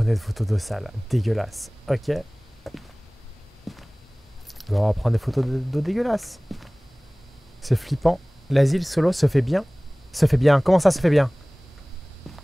prenez de photos d'eau sale. Dégueulasse. Ok. on va prendre des photos d'eau dégueulasse. C'est flippant. L'asile solo se fait bien Se fait bien. Comment ça se fait bien?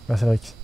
Merci Cédric.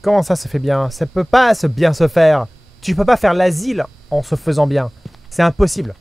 Comment ça se fait bien? Ça peut pas se bien se faire. Tu peux pas faire l'asile en se faisant bien. C'est impossible.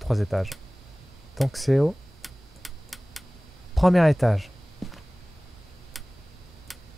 Trois étages. Donc c'est au premier étage.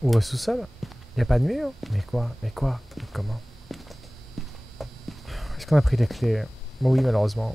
Ou au sous-sol Y a pas de mur Mais quoi Mais quoi Comment? Est-ce qu'on a pris les clés? Bon oui malheureusement.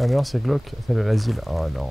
Ah mais non, c'est glauque, c'est l'asile. Oh non,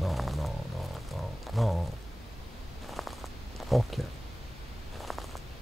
non, non, non, non, non. Ok.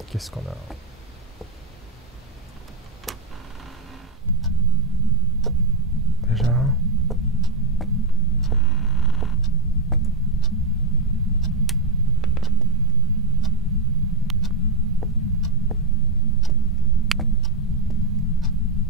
Qu'est-ce qu'on a Déjà.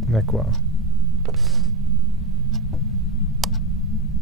On a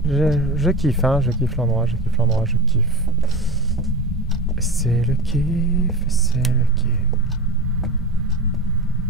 je kiffe, hein, je kiffe l'endroit, je kiffe l'endroit, je kiffe. C'est le kiff, c'est le kiff.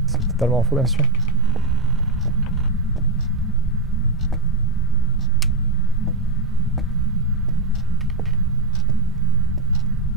C'est totalement faux, bien sûr.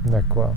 D'accord.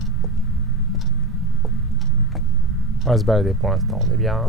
On va se balader pour l'instant, on est bien.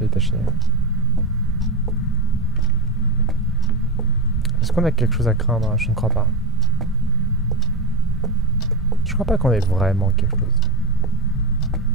Détaché. Est-ce qu'on a quelque chose à craindre? Je ne crois pas. Je crois pas qu'on ait vraiment quelque chose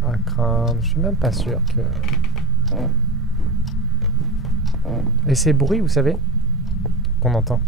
à craindre. Je suis même pas sûr que... Et ces bruits, vous savez, qu'on entend.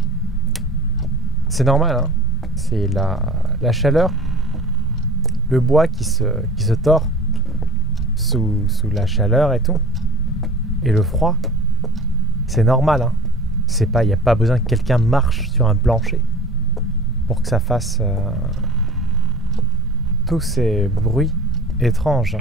C'est normal, hein. C'est la, la chaleur, le bois qui se, qui se tord sous, sous la chaleur et tout. Et le froid. C'est normal, hein. C'est pas, il n'y a pas besoin que quelqu'un marche sur un plancher pour que ça fasse euh, tous ces bruits étranges.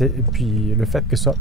Et puis le fait que ce soit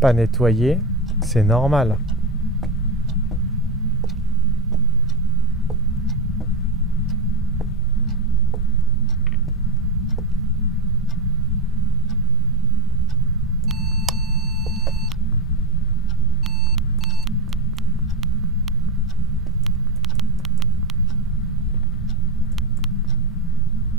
pas nettoyé, c'est normal.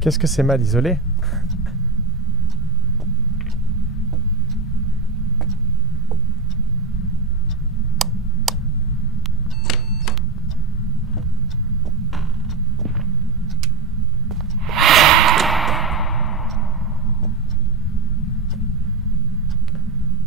Qu'est-ce que c'est mal isolé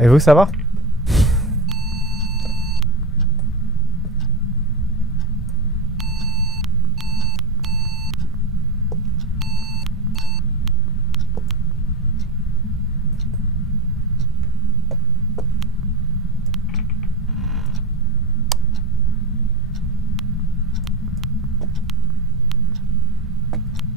Et vous, ça va?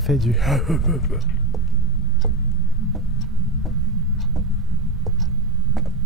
Fait du...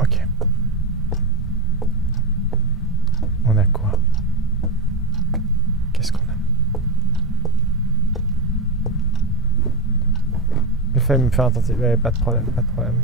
ok. On a quoi? Qu'est-ce qu'on a? Le fait me faire attention. pas de problème, pas de problème.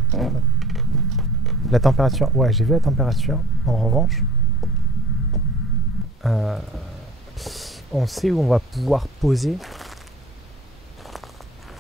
La température, ouais, j'ai vu la température. En revanche, euh, on sait où on va pouvoir poser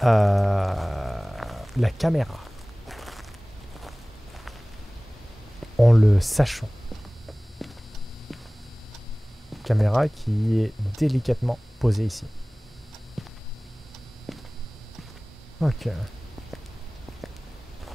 euh, la caméra. En le sachant. caméra qui est délicatement posée ici. Ok.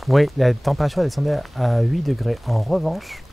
Oui, la température descendait à 8 degrés. En revanche,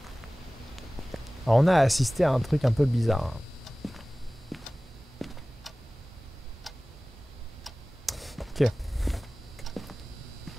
on a assisté à un truc un peu bizarre. Ok.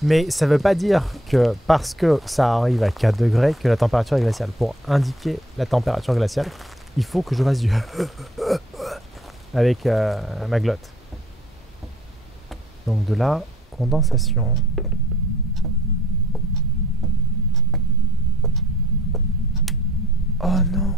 Mais ça veut pas dire que parce que ça arrive à 4 degrés que la température est glaciale. Pour indiquer la température glaciale, il faut que je fasse du avec euh, ma glotte. Donc de la condensation. Oh non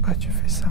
Pourquoi tu fais ça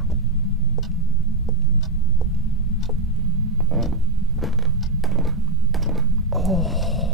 Oh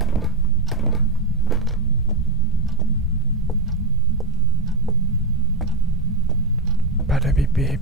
Pas de bip bip.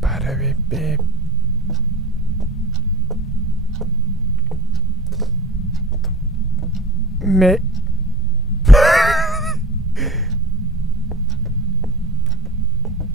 Pas de bip bip. Mais...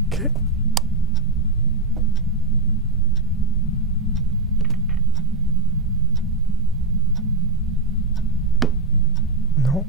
Ok. Non.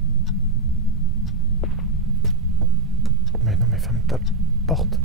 Mais non, mais ferme ta porte.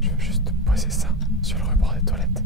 Je veux juste poser ça sur le rebord des toilettes.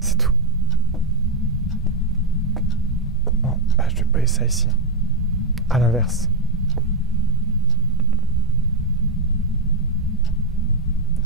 C'est tout. Bon, bah, je vais poser ici. À l'inverse.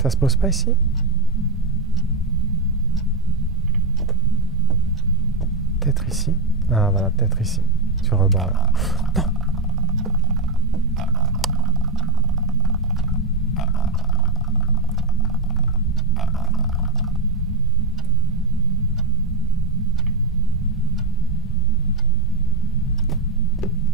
Ça se pose pas ici? Peut-être ici. Ah voilà, peut-être ici. Sur le là. Non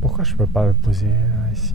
Pourquoi je peux pas le poser là, ici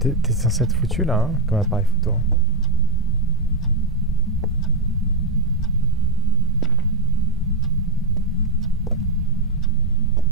T'es t'es censé être foutu là, hein, comme appareil photo.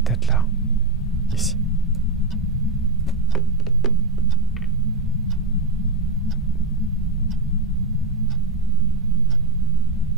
Peut-être là, ici.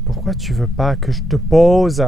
Pourquoi tu veux pas que je te pose.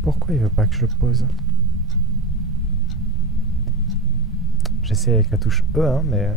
Pourquoi il veut pas que je le pose? J'essaie avec la touche E, hein, mais...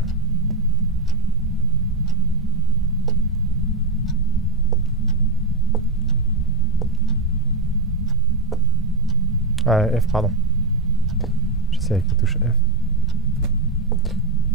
Ah, F, pardon. Avec la touche F.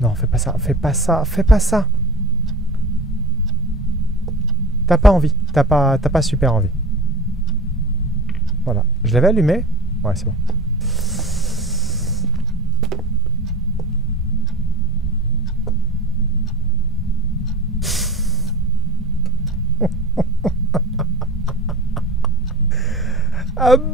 Non, fais pas ça, fais pas ça, fais pas ça T'as pas envie, t'as pas, pas super envie. Voilà. Je l'avais allumé Ouais, c'est bon.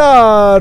Ah,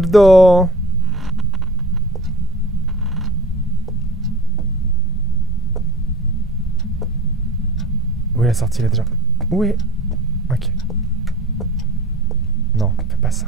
est la sortie là déjà Où est? Ok. Non, fais pas ça.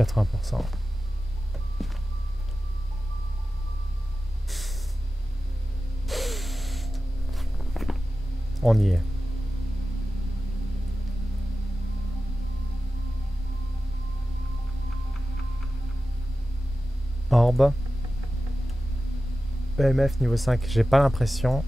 80%. On y est. Orbe. EMF niveau 5, j'ai pas l'impression.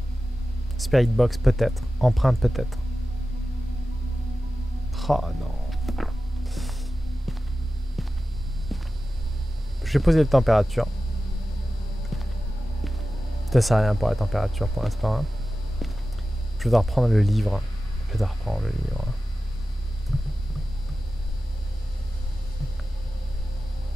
Spirit Box peut-être. Empreinte peut-être. Oh non. Je vais poser la température. Ça sert à rien pour la température pour l'instant. hein. Je dois reprendre le livre. Je dois reprendre le livre.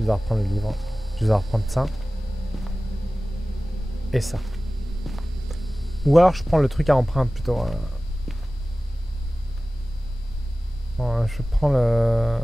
Je dois reprendre le livre. Je dois reprendre ça. Et ça. Ou alors je prends le truc à empreinte plutôt. Ouais, je prends le...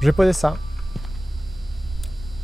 Je vais poser ça.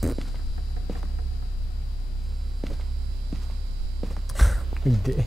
Idée.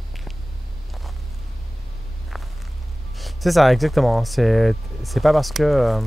C'est ça, exactement. C'est pas parce que euh,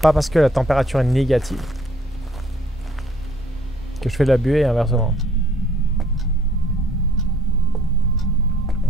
pas parce que la température est négative que je fais de la buée et inversement.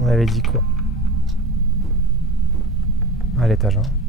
On avait dit quoi? À l'étage. Hein.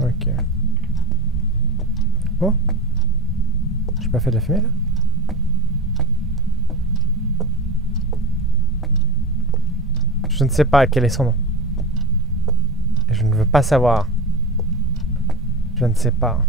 Ok. Oh J'ai pas fait de la fumée là? Je ne sais pas quel est son nom. Et je ne veux pas savoir. Je ne sais pas.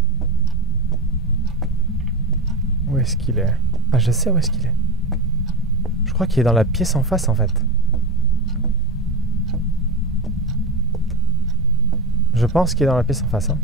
Où est-ce qu'il est? Ah, je sais où est-ce qu'il est. Je crois qu'il est dans la pièce en face en fait. Je pense qu'il est dans la pièce en face. hein.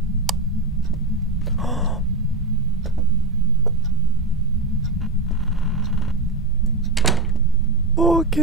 Oh ok.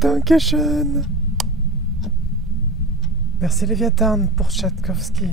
Dankeschön. Merci Léviathan pour Tchatkowski.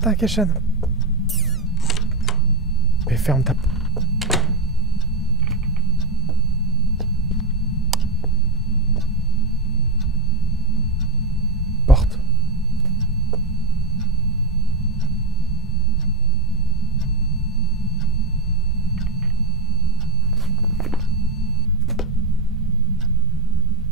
Dankeschön. Mais ferme ta... Porte.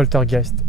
Poltergeist.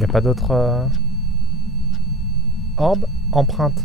Y a pas d'autre euh... orbe? Empreinte.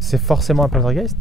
C'est forcément un poltergeist?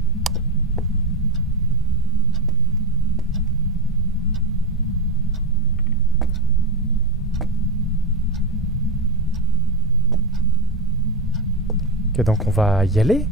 Va y aller.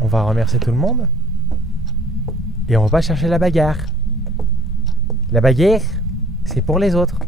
On va remercier tout le monde. Et on va chercher la bagarre. La bagarre, c'est pour les autres.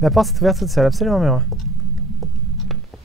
La porte s'est ouverte toute seule, absolument mais.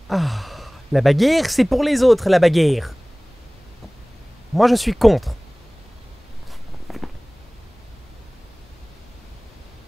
Ah, la bagarre, c'est pour les autres, la bagarre. Moi, je suis contre.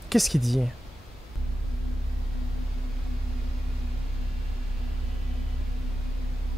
Qu'est-ce qu'il dit?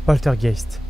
Poltergeist.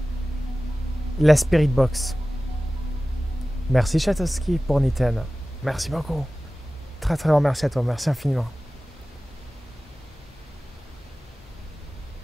La Spirit Box. Merci Chatowski pour Niten. Merci beaucoup. Très très grand merci à toi. Merci infiniment.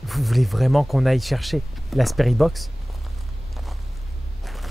Vous voulez vraiment qu'on aille chercher la Spirit Box?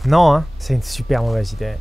Non, hein C'est une super mauvaise idée.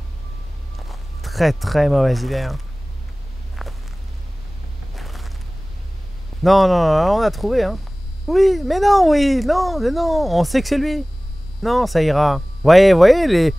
Très très mauvaise idée. hein. Non, non, non, on a trouvé, hein. Oui, mais non, oui, non, mais non, on sait que c'est lui. Non, ça ira. Voyez, voyez, les...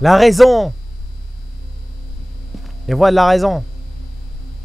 La raison Les voix de la raison.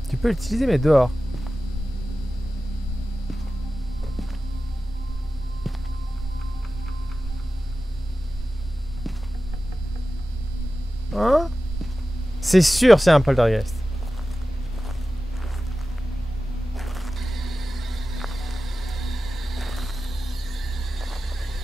Tu peux l'utiliser, mais dehors. C'est sûr, c'est un poltergeist.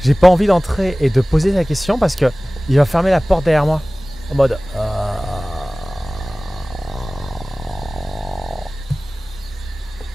J'ai pas envie d'entrer et de poser la question parce que il va fermer la porte derrière moi. En mode. euh,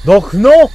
Donc non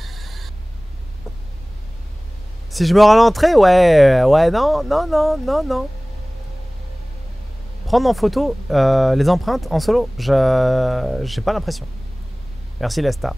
Si je me rends l'entrée, ouais, ouais, non, non, non, non, non. Prendre en photo euh, les empreintes en solo, je j'ai pas l'impression. Merci Lesta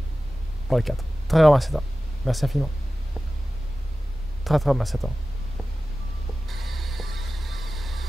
pour les 4. Très grand merci toi. Merci infiniment. Très très merci toi.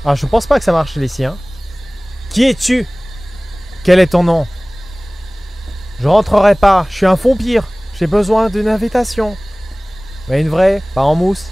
Ah, je pense pas que ça marche ici, hein. Qui es-tu? Quel est ton nom? Je rentrerai pas, je suis un vampire. J'ai besoin d'une invitation. Mais une vraie, pas en mousse.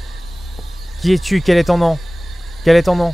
Qui es-tu? Quel est ton nom? Quel est ton nom?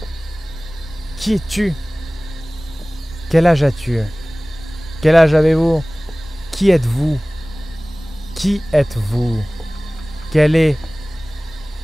Qui es-tu? Quel âge as-tu? Quel âge avez-vous? Qui êtes-vous? Qui êtes-vous? Quel est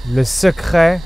le secret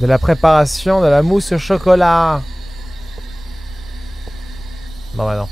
de la préparation de la mousse au chocolat? Non, bah non.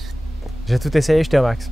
J'ai tout essayé, j'étais au max.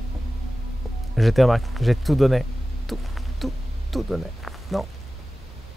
J'étais au max. J'ai tout donné. Tout, tout, tout donné. Non.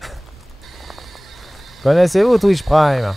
Connaissez-vous Twitch Prime?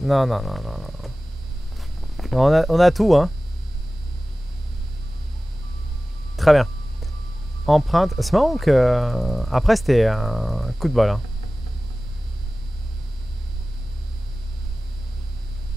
Non, non, non, non, non. on, a, on a tout, hein. Très bien. Empreinte. C'est marrant que. Après, c'était un coup de bol, hein.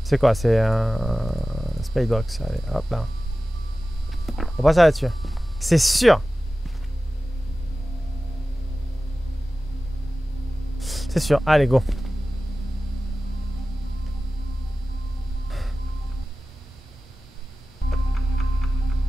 C'est quoi? C'est un Spaybox. Allez, hop là. On passe à là-dessus. C'est sûr. C'est sûr. Allez, go.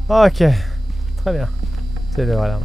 Ok. Très bien. C'est le voilà.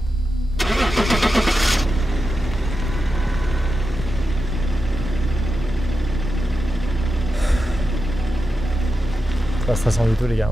Pas stressant du tout, les gars.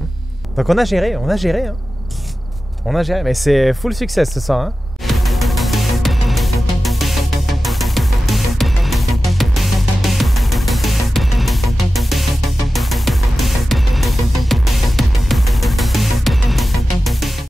Donc on a géré, on a géré. Hein. On a géré, mais c'est full succès ce soir. Hein.